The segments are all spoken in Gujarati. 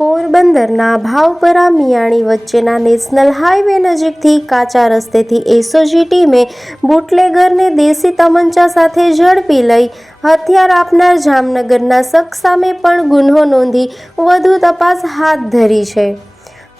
પોરબંદરના ભાવપરા મિયાણી વચ્ચેના નેશનલ હાઈવે નજીકથી કાચા રસ્તેથી એસઓજી ટીમે બુટલેગરને દેશી તમંચા સાથે ઝડપી લઈ હથિયાર આપનાર જામનગરના શખ્સ સામે પણ ગુન્હો નોંધી વધુ તપાસ હાથ ધરી છે.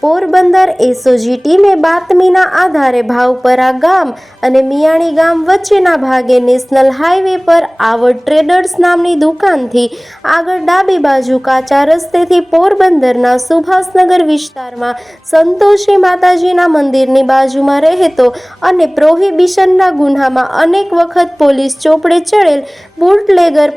પોરબંદર એસઓજી ટીમે બાતમીના આધારે ભાવપરા ગામ અને મિયાણી ગામ વચ્ચેના ભાગે નેશનલ હાઈવે પર આવડ ટ્રેડર્સ નામની દુકાનથી આગળ ડાબી બાજુ કાચા રસ્તેથી પોરબંદરના સુભાષનગર વિસ્તારમાં સંતોષી માતાજીના મંદિરની બાજુમાં રહેતો અને પ્રોહિબિશનના ગુન્હામાં અનેક વખત પોલીસ ચોપડે ચડેલ બુટલેગર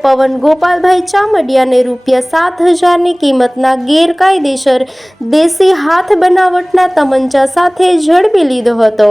પવન ગોપાલભાઈ ચામડિયાને રૂપિયા સાત હજારની કિંમતના ગેરકાયદેસર દેશી હાથ બનાવટના તમંચા સાથે ઝડપી લીધો હતો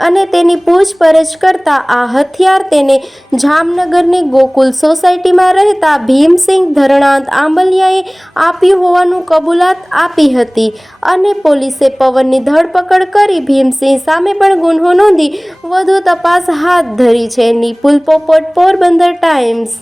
અને તેની પૂછપરછ કરતા આ હથિયાર તેને જામનગરની ગોકુલ સોસાયટીમાં રહેતા ભીમસિંહ ધરણાંત આંબલિયાએ આપ્યું હોવાનું કબૂલાત આપી હતી અને પોલીસે પવનની ધરપકડ કરી ભીમસિંહ સામે પણ ગુન્હો નોંધી વધુ તપાસ હાથ ધરી છે. નિપુલ પોપટ, પોરબંદર ટાઈમ્સ.